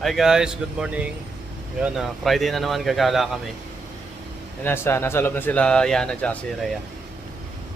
Hi guys, good morning. Yun, ah, Friday na naman gagala kami. Yun, nasa, nasa loob na sila Yana at si Rhea.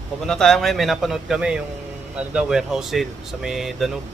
Pupunta tayo ngayon, may napanood kami yung ano daw, warehouse sale sa may Danube.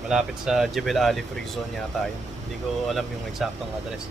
Malapit sa Jebel Ali Free Zone yata yun. Hindi ko alam yung eksaktong address.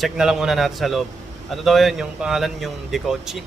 Check na lang muna natin sa loob. Ano daw yun, yung pangalan yung Dicochi.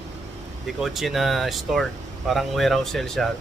Dicochi na store. Parang warehouse sale siya.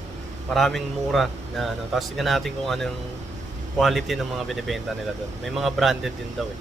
Maraming mura na ano. Tapos tingnan natin kung ano yung quality ng mga binibenta nila doon. May mga branded din daw eh.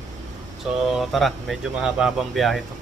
So tara, medyo mahaba-habang biyahe to.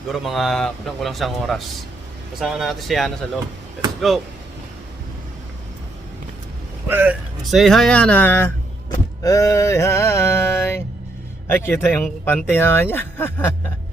Siguro mga kulang-kulang sang oras. Kasama natin si Ana sa loob. Let's go! Say hi Ana! Hey, hi! Ay, kita yung panty na niya.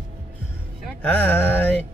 hi!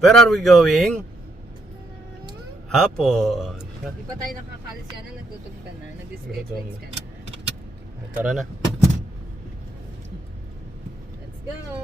Where are we going? Hapon. Di pa tayo nakakalis yan na nagtutog ka na, nag-escape Gutom rights na. ka na. Tara na. Let's go!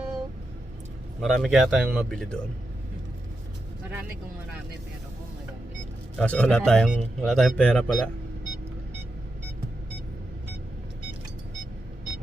Marami kaya tayong mabili doon. Marami kung marami, pero kung marami. Kaso wala tayong, wala tayong pera pala.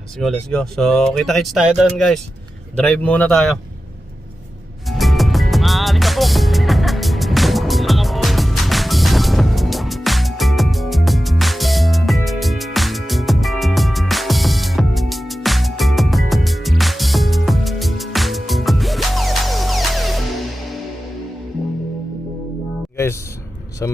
Let's go, let's go. So, kita-kits tayo doon guys. Drive muna tayo.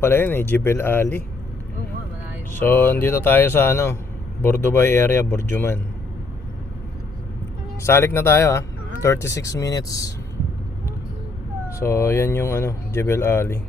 Pala yun eh, Jebel Ali. Oo nga, malayo. So, andito tayo sa ano, Bordubay area, Borjuman. Salik na tayo ah, 36 minutes. So, yan yung ano, Jebel Ali.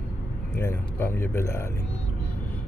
Yan, Pam Jebel Ali.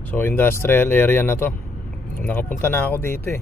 So, industrial area na to. Nakapunta na ako dito eh.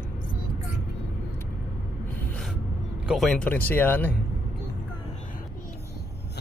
Kukwento rin si Yana eh.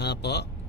Ah po?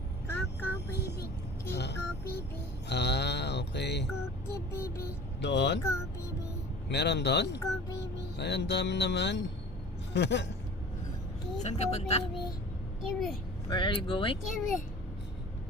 Ah, okay. Cookie baby, Doon? Coco baby, Meron doon? Coco baby. Ay, ang dami naman. Saan ka punta? Baby, Where are you going? give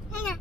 Hanga.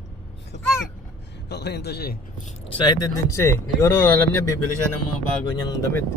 Kakwento siya eh. Excited din siya eh. Siguro alam niya bibili siya ng mga bago niyang damit.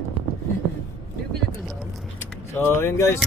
Bibili ko daw. So, yun guys.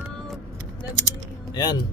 Ayan.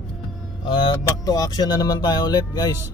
Ah, back to action na naman tayo ulit guys.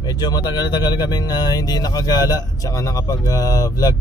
Medyo matagal-tagal kaming ah, hindi nakagala tsaka nakapag-vlog.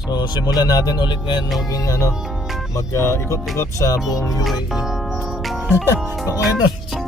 so, simulan natin ulit ngayon maging ano, mag-ikot-ikot sa buong UAE. Rin siya.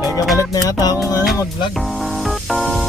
Ay, kapalit na yata akong ano, mag-vlog. So,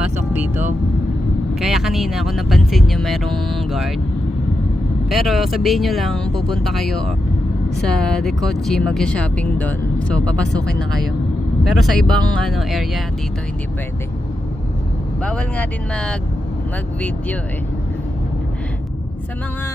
pumasok dito. Kaya kanina ako napansin nyo merong guard. Pero sabihin nyo lang, pupunta kayo sa Decochi, mag-shopping doon. So, papasukin na kayo. Pero sa ibang ano area dito, hindi pwede. Bawal nga din mag mag-video eh. Sa mga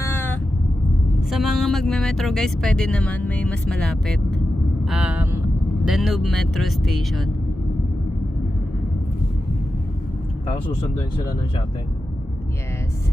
sa mga magme-metro guys, pwede naman may mas malapit. Um, Danube Metro Station. Tapos susunduin sila ng shuttle. Yes.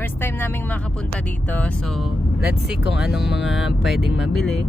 First time naming makapunta dito, so let's see kung anong mga pwedeng mabili.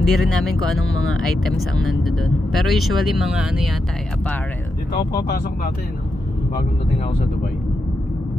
Hindi rin namin kung anong mga items ang nando doon. Pero usually mga ano yata eh, apparel. Dito ako papasok dati, no? Bagong dating ako sa Dubai.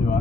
Di ba?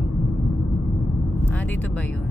Ah, dito ba yun?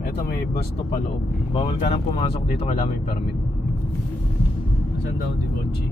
Ito may bus to paloob. Bawal ka nang pumasok dito, kailangan may permit. Saan daw di Kochi?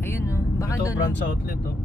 Ayun oh. Baka Ito, doon. branch outlet oh.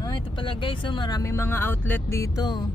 Ah, ito pala guys. Oh, marami mga outlet dito.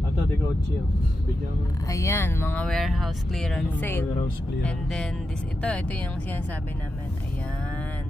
Ito, di Kochi oh. Bigyan mo. Ayan, mga warehouse clearance Yung sale. Warehouse clearance. And then this ito, ito yung sinasabi namin. Ayan.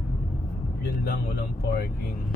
Yun lang, walang parking.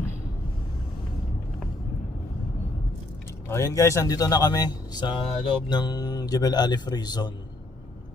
Ayan guys, andito na kami sa loob ng Jebel Ali Free Zone.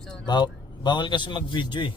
So, Baw- bawal kasi mag-video eh.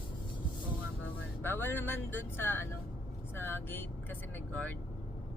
Oo nga, bawal. Bawal naman dun sa ano, sa gate kasi may guard.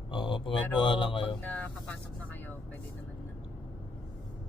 Oo, Pero pagkakuha lang kayo. pag nakapasok na kayo, pwede naman na.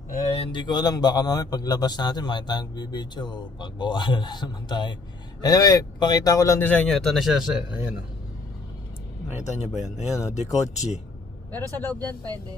Eh, hindi ko alam, baka mamaya paglabas natin, makita tayong video, pagbawalan na naman tayo. Anyway, pakita ko lang din sa inyo, ito na siya, sa, ayan o. Nakita niyo ba yan? Ayan o, Dikochi. Pero sa loob dyan, pwede.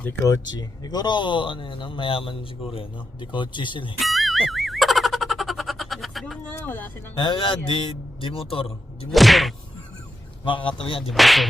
Dikochi. Siguro, ano yan, no? mayaman siguro yan, no? Dikochi sila eh. Let's go na, wala silang Ano idea. di, di motor. Di motor. Makakatawa yan, di motor.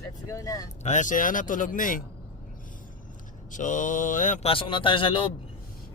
Let's go na. Ay, si Ana tulog na eh. So, ayan, pasok na tayo sa loob.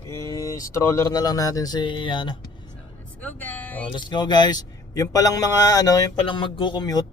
I-stroller na lang natin si Ana. So, let's go guys. Oh, let's go guys. Yung palang mga ano, yung palang magko-commute.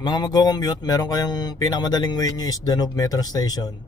Mga magko-commute, meron kayong pinakamadaling way nyo is Danube Metro Station.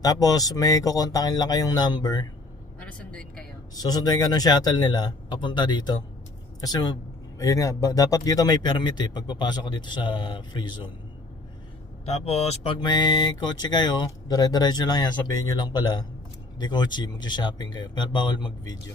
Tapos may kukontakin lang kayong number. Para sunduin kayo. Susunduin ka ng shuttle nila papunta dito. Kasi ayun nga, ba- dapat dito may permit eh pagpapasok ko dito sa free zone. Tapos pag may kotse kayo, dire-diretso lang yan, sabihin nyo lang pala, di kotse, magsha-shopping kayo. Pero bawal mag-video.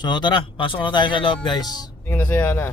So tara, pasok na tayo sa loob guys. Tingnan na si Hana.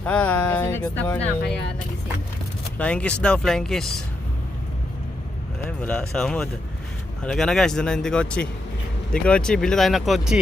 Kasi Hi, good nag-stop morning. na, kaya nagising. Flying kiss daw, flying kiss. Ay, wala sa mood. Halaga na guys, doon na yung Dikochi. Dikochi, bili tayo ng kotse.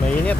Mainit.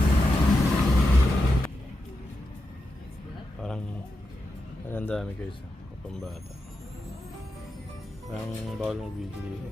Parang, parang dami guys. Kapang bata. Parang bawal ng video dito.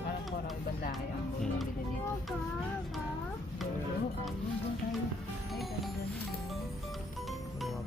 Parang parang ibang lahi ang Hmm. bumili dito.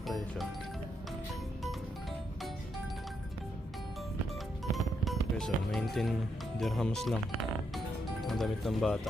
Presyo? Presyo, 19 dirhams lang. Ang damit ng bata.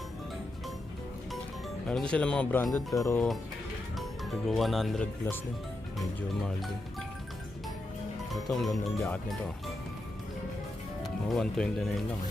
Meron din sila mga branded pero tago 100 plus din. Medyo mahal din. Ito, ang ganda ng jacket nito. Oh, 129 lang.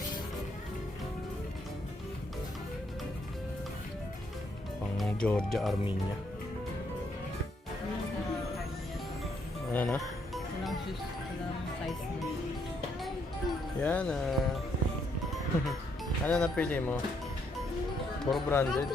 Pang Georgia Armenia. Ano na? Walang shoes, walang size na. Yan ah. ano napili mo? Puro branded.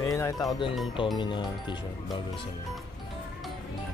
May nakita ko dun yung Tommy na t-shirt bago sa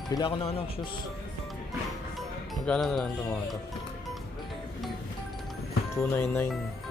Pili ako ng ano, shoes. Magkano na lang ito mga to? 299.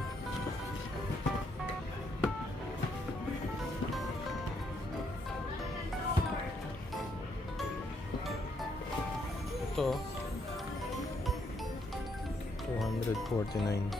249.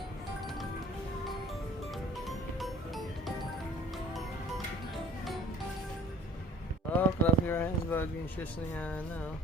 Oh, clap your hands bago yung shoes na yan, oh.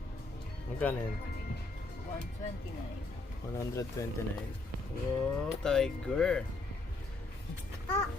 Magkano yun? 129. 129. Wow, tiger.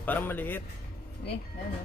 Parang maliit. Eh, ano?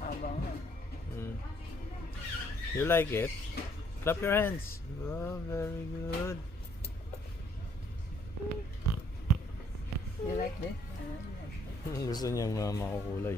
Habang na. Mm. You like it? Clap your hands. Wow, very good. You like this? Gusto niya mga makukulay.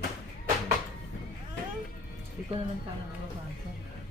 Hindi ko naman sana mababasa.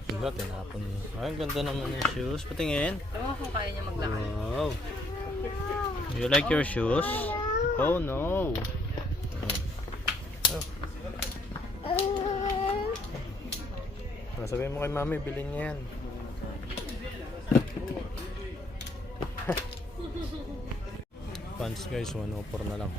Diba, tinapon niya. Ay, ang ganda naman ng shoes. Patingin. Ewan ko kaya niya maglakad. Wow. You like your shoes? Oh no. Oh. Sabihin mo kay mami, bilhin niya yan. pants guys. 104 ano, na lang.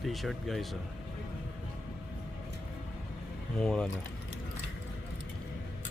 T-shirt guys ah. mura na.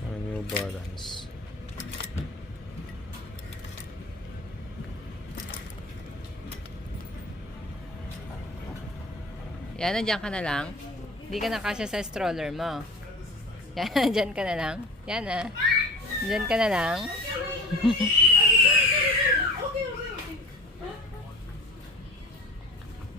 Mga new balance. Yan nandiyan ka na lang. Hindi ka nakasya sa stroller mo. Yan, nandiyan ka na lang. Yan ah. Diyan ka na lang.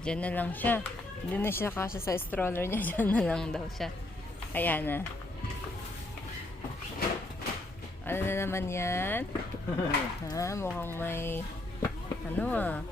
Diyan na lang siya. Hindi na siya kasya sa stroller niya. Diyan na lang daw siya. Kaya na. Ano na naman yan? ha? Mukhang may... Ano ah?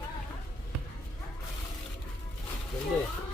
Ganda eh.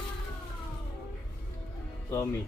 Tommy.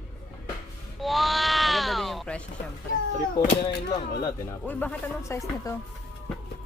Maganda din yung presyo syempre. 349 lang. Wala, tinapos. Uy, bakit anong size nito?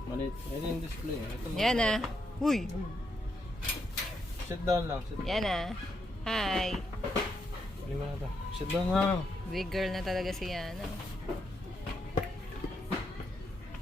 Malit. Ito yung display. Ito. Yan ah. Uy! Sit down lang. Sit, Yan ah. Hi! Bili mo na to. Sit down lang. Big girl na talaga si Yana.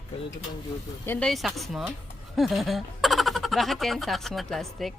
Pwede ito pang duty. Yan daw yung socks mo? bakit yan socks mo plastic?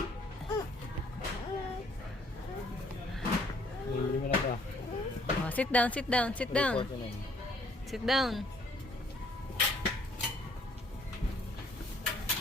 Oh, sit down, sit down, sit down. 349. Sit down.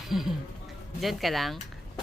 Diyan ka lang.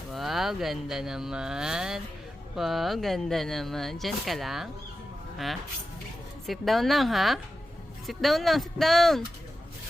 Wow, ganda naman. Wow, ganda naman. Diyan ka lang. Ha? Sit down lang, ha? Sit down lang, sit down.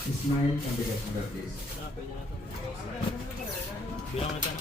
Smile and na to. Bilang. Ano?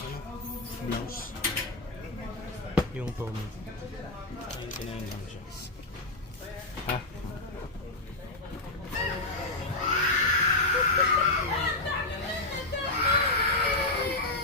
Blouse. Yung Tommy. 99 lang siya. Ha?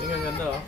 Yung ang ganda oh.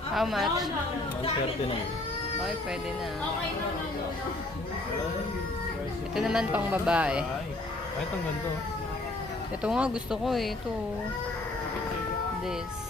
How much? 139. Okay, pwede na. Ito naman pang babae. Ay, itong ganda oh. Ito nga, gusto ko eh. Ito. This.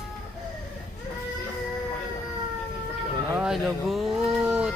Ay, lagot.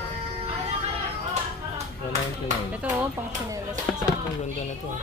199. Ito, oh, pang chinelas na sa Ang ganda na to.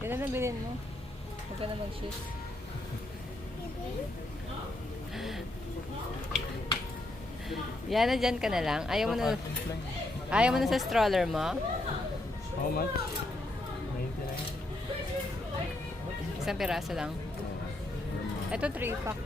Kailan na bilhin mo? Huwag ka na mag-shoes. Yan na dyan ka na lang. Ayaw mo na, ayaw mo na sa stroller mo. How much? 99. Isang piraso lang. Ito 3 pack.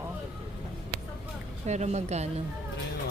Pero magkano? 3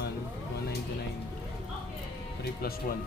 199. 3 plus 1.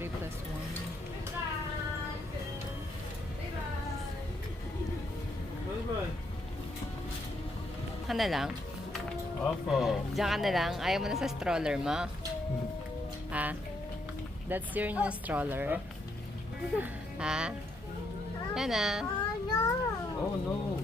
3 plus 1. Ka na lang? Opo. Diyan ka na lang. Ayaw mo na sa stroller mo. Ha? That's your new stroller. Ha? Yan na. Oh no.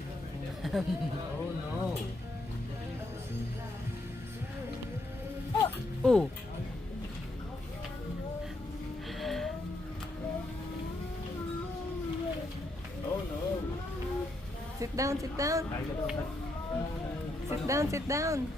Oh no. oh no. Oh. Oh no. Sit down, sit down. Sit down, sit down.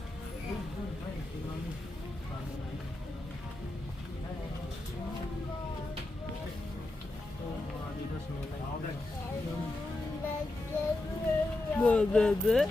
Blah, blah, blah.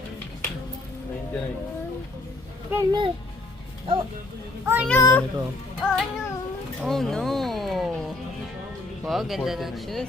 99. Hello. Oh. Oh no. Oh no. Oh no. Wow, ganda ng shoes.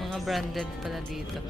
Mga branded pala dito.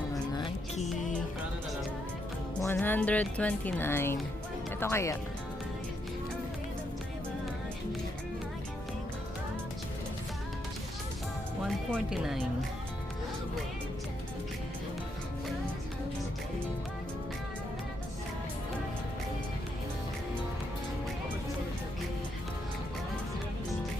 Mga Nike. 129. Ito kaya. One forty nine.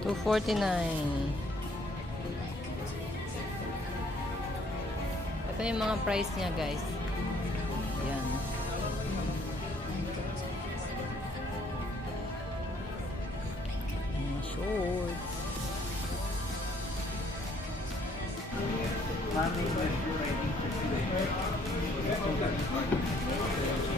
Two forty nine. Ito yung mga price niya guys.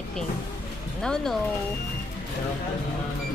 I think. No, no.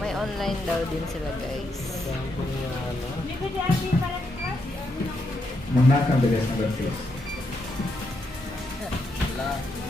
May online daw din sila guys.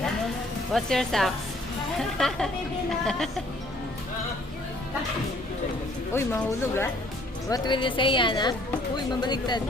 Ano. What's your socks? Uy, mahulog ah. What will you say, Yana? Uy, mabaligtad.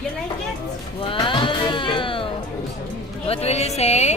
You like it? Wow! What will you say?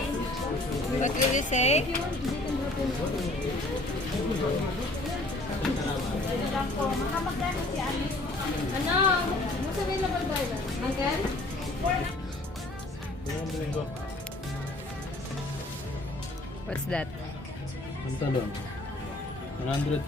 What will you say? Ano? Mas available ba yun? Uncle? What's that? Ang talon. 149.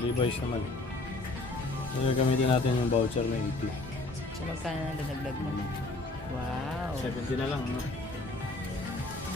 Levi's naman. So, gagamitin natin yung voucher na 80. So, magkano na dadagdag mo? Wow! 70 na lang, no?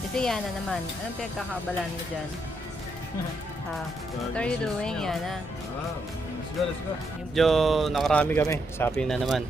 Kasi Yana naman, anong pinagkakabalan mo dyan? ah, what are you doing, Yana? Wow. Let's go, let's go. Medyo nakarami kami. Sabi na naman.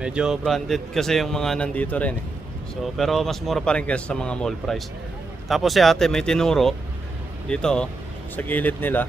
Medyo branded kasi yung mga nandito rin eh. So, pero mas mura pa rin kaysa sa mga mall price. Tapos si ate may tinuro dito oh, sa gilid nila.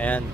Ayan.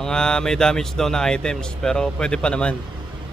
Mga may damage daw na items pero pwede pa naman.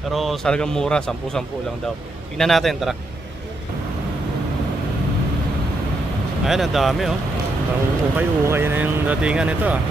Pero salagang mura, 10-10 lang daw. Tingnan natin, tara. Ayan, ang dami oh. Ukay-ukay na yung datingan nito ah.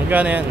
Magkano yan?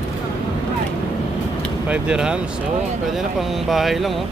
5 dirhams. So, pwede na pang bahay lang oh.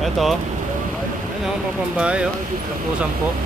Ito. Ano, pang pambahay oh. Sampu-sampu.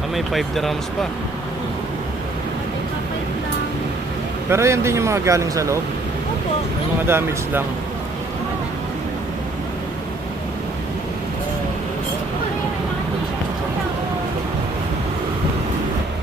Ah, may 5 dirhams pa. Kapait lang. Pero yan din yung mga galing sa loob. Opo. May mga damage lang.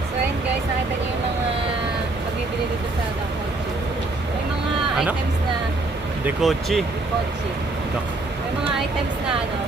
So ayun guys, nakita niyo yung mga pagbibili dito sa Dakochi. May mga Ano? items na Dekochi. Kochi. May mga items na ano,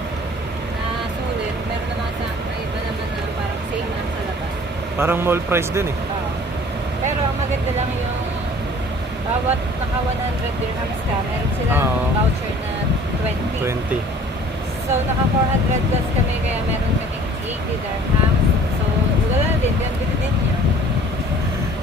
na sulit. Meron naman sa may iba naman na parang same lang sa labas. Parang mall price din eh. Oo. Pero ang maganda lang yung bawat naka 100 dirhams ka, meron silang Oo. voucher na 20. 20. So naka 400 plus kami kaya meron kaming 80 dirhams. So wala din, binibili din yun.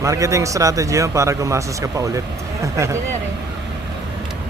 Marketing strategy yun para gumastos ka pa ulit. Pero pwede na rin.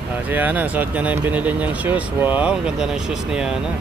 Ah, si Ana, suot niya na yung binili niyang shoes. Wow, ang ganda ng shoes ni Ana.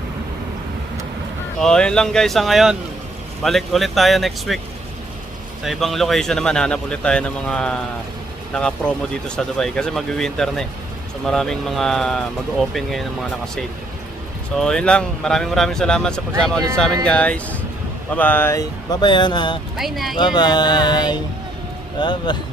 Oh, yun lang guys sa ngayon. Balik ulit tayo next week. Sa ibang location naman, hanap ulit tayo ng mga naka-promo dito sa Dubai. Kasi mag-winter na eh. So maraming mga mag-open ngayon ng mga naka-sale. So yun lang. Maraming maraming salamat sa pagsama Bye, ulit sa amin guys. Bye-bye. Bye-bye Ana. Bye na. Bye-bye. Bye-bye.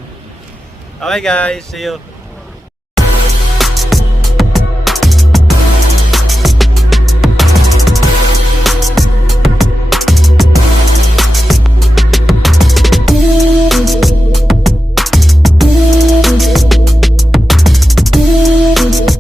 Okay guys, see you.